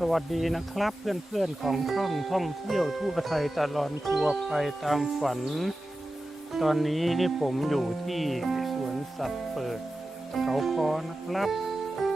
สวัสดีนะครับเพื่อนๆของช่องท่องเที่ยวทั่วไทยตลอดทัวร์ไปตามฝัน ตอนนี้นี่ผมอยู่ที่สวนสัตว์เปิด เขาคอนะครับ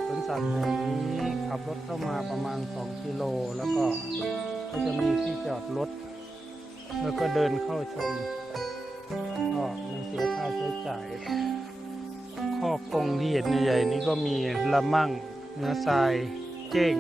สวนสัตว์แห่งนี้ขับรถเข้ามาประมาณ 2 กิโลแล้วก็ก็จะมีที่จอดรถ แล้วก็เดินเข้าชมก็ไม่เสียค่าใช้จ่ายข้อกงที่เห็นใหญ่ๆนี้ก็มีละมั่งเนื้อทรายเก้ง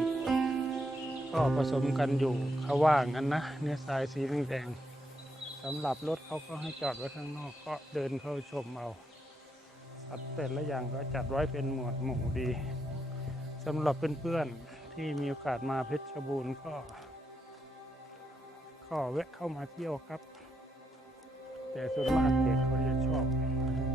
ก็ผสมกันอยู่เขาว่างั้นนะเนื้อทรายสีแดงๆสำหรับรถเขาก็ให้จอดไว้ข้างนอกก็เดินเข้าชมเอาสัตว์แต่ละอย่างก็จัดไว้เป็นหมวดหมู่ดีสำหรับเพื่อนๆที่มีโอกาสมาเพชรบูรณ์ก็ก็แวะเข้ามาเที่ยวครับ แต่ส่วนมากเด็กเขาจะชอบ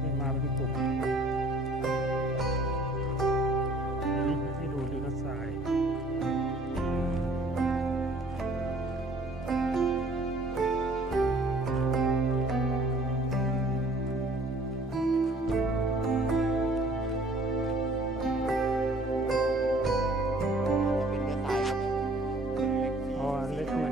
ที่มาเป็นกลุ่ม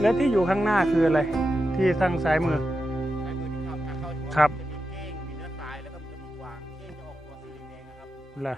แล้วที่อยู่ข้างหน้าคืออะไร ที่ทางซ้ายมือ ใช้มือที่เข้าทางเข้าครับ จะมีเก้งมีเนื้อทรายแล้วก็จะมีกวางเก้งจะออกตัวสีแดงๆนะครับเหรอ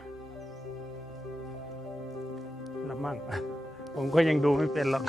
ละมั่ง ผมก็ยังดูไม่เป็นหรอก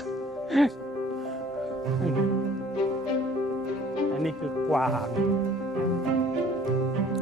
อันนี้คือกวาง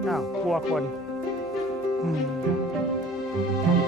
อ้าวกลัวคนอืม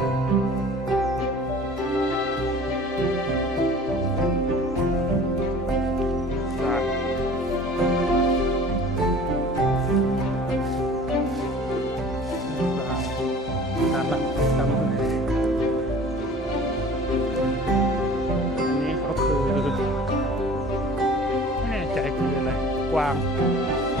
ฮั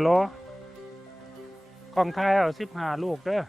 ลโหลกองไทยเอาสิบห้าลูกเด้อ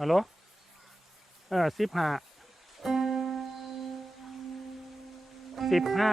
ฮัลโหลเออสิบห้าสิบห้า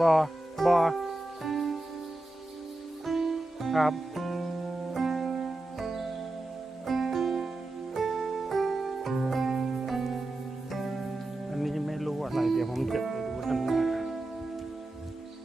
บอบอ ครับอันนี้ไม่รู้อะไร เดี๋ยวผมจะไปดูด้านน้า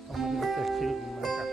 เพราะมันจะชิมเหมือนกัน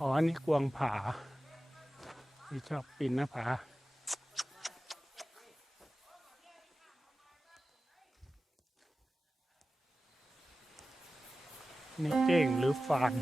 อ๋ออันนี้กวางผา ที่ชอบปีนหน้าผานี่เก้งหรือฟาน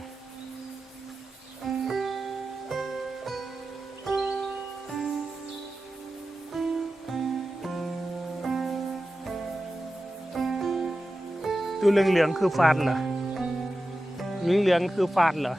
ตัวเหลืองๆคือฟานเหรอเหลืองๆคือฟานเหรอ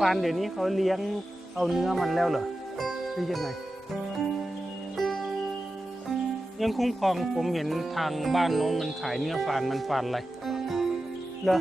ฟานเดี๋ยวนี้เขาเลี้ยง เอาเนื้อมันแล้วเหรอหรือยังไง ยังคุ้มครองผมเห็นทางบ้านโน้นมันขายเนื้อฟานมันฟานอะไรเหรอ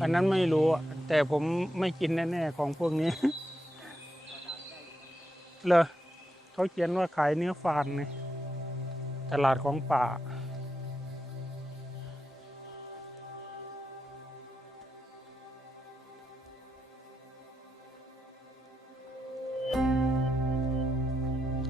อันนั้นไม่รู้อะแต่ผมไม่กินแน่ๆของพวกนี้เหรอเขาเขียนว่าขายเนื้อฟานไงตลาดของป่า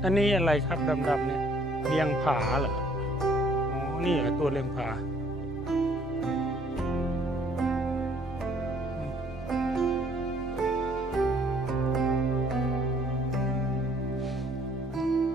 อันนี้อะไรครับดำๆเนี่ยเลียงผาเหรออ๋อนี่เหรอตัวเลียงผา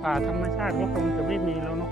ป่าธรรมชาติก็คงจะไม่มีแล้วเนาะ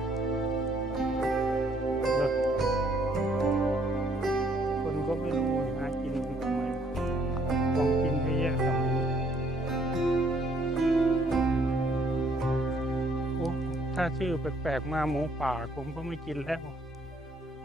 ชื่อแปลกๆมาหมูป่า ผมก็ไม่กินแล้ว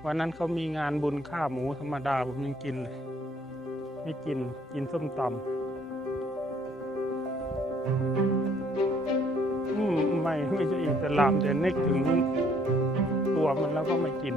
วันนั้นเขามีงานบุญฆ่าหมูธรรมดาผมยังกินเลย ไม่กินกินส้มตำอืมไม่ไม่ใช่อิสลามแต่นึกถึงตัวมันแล้วก็ไม่กิน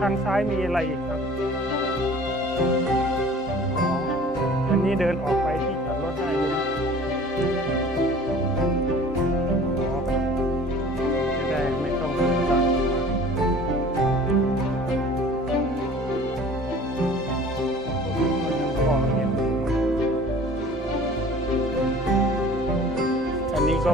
ทางซ้ายมีอะไรอีกครับอ๋ออันนี้เดินออกไปที่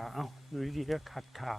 าเป็ดกาเอ้าอยู่ดีๆก็ขัดขา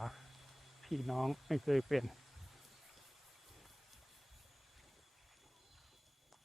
พี่น้องไม่เคยเป็น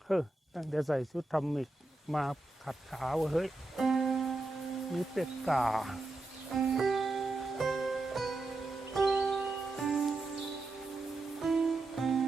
เฮ้อตั้งแต่ใส่ชุดทำมิกมาขัดขาเวะเฮ้ยนี่เป็ดกา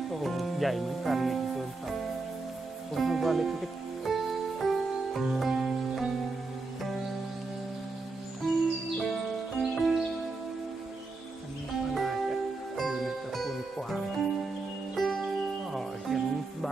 โอ้โหใหญ่เหมือนกันนี่ตัวสัตว์ผมคิดว่าเล็กๆ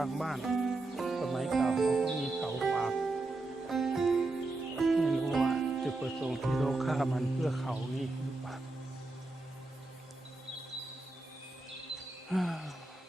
างบ้าน สมัยเก่าเขาก็มีเสาฝากไม่รู้ว่าจุดประสงค์ที่เราฆ่ามันเพื่อเขานี่หรือเปล่า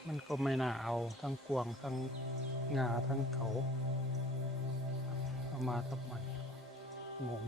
มันก็ไม่น่าเอาทั้งกวางทั้งงาทั้งเขาเอามาทำไมงง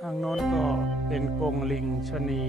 ทางโน้นก็เป็นกรงลิงชะนี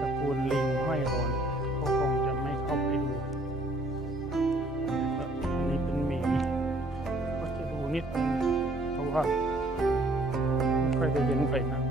ตระกูลลิงห้อยโหนก็คงจะไม่เข้าไปดูอันนี้เป็นหมีก็จะดูนิดนึงเพราะว่าไม่ค่อยได้เห็นไปนะ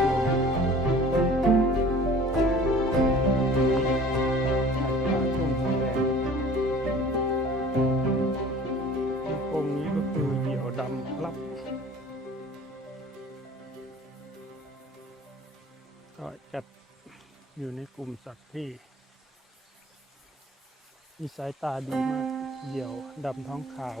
มีสายตาดีมาก เหยี่ยวดำท้องขาว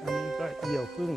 อันนี้ก็เหยี่ยวพึ่ง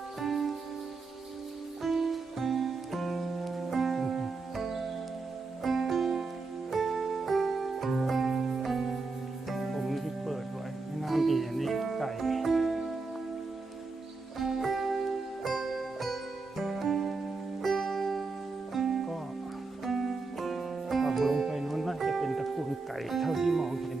วงไก่เท่าที่มองเห็น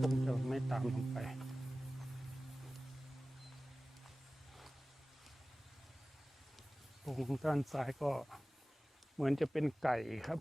คงจะไม่ตามลงไปตรงด้านซ้ายก็เหมือนจะเป็นไก่ครับ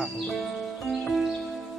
ฟ้าลังขาว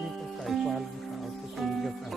นี่ก็ไก่ฟ้าหลังขาวตระกูลเดียวกัน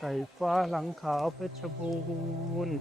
ไก่ฟ้าหลังขาวเพชรบูรณ์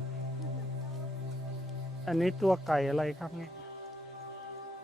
อันนี้ตัวไก่อะไรครับเนี่ย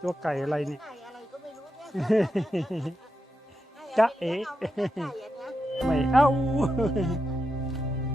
ตัวไก่อะไรเนี่ย ไก่อะไรก็ไม่รู้เนี่ยจ๊ะเอ๋าไปให้ไก่อันเนี้ยไม่เอ้า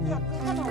อยากกินขนม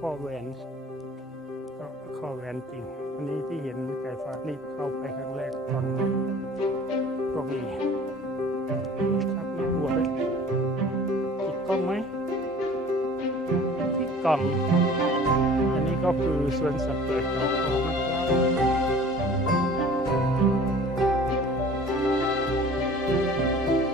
คอแหวนก็คอแหวนจริง อันนี้ที่เห็นไก่ฟ้านี่เข้าไปครั้งแรกตอนก็มีครับมีหัวด้วยติดกล้องไหมที่กล่องอันนี้ก็คือส่วนสัตว์เปิดเขาคอนะครับ